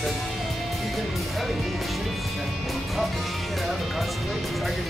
because he's going be having issues and will the shit out of the constantly.